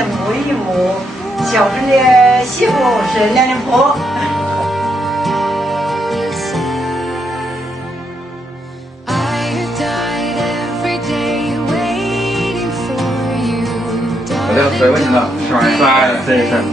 的摸一摸，小声的媳妇是娘娘婆。好的，所以问你了，是吧？是啊，这一声。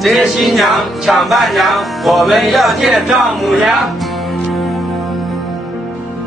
接新娘，抢伴娘，我们要见丈母娘。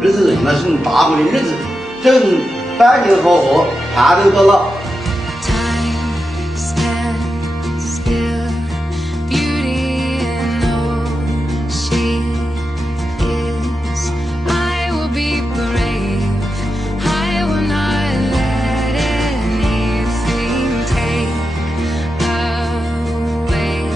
日子那是你大过的日子，祝你百年好合，白头到老。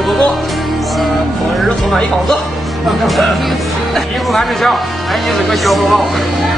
那里死哥哥，呃，同日同满一房子。衣服看着小，哎，你是个小宝宝。